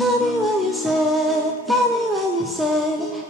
Honey, when you say, honey, when you say.